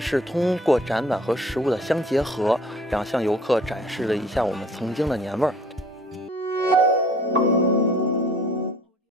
是通过展板和实物的相结合，然后向游客展示了一下我们曾经的年味儿。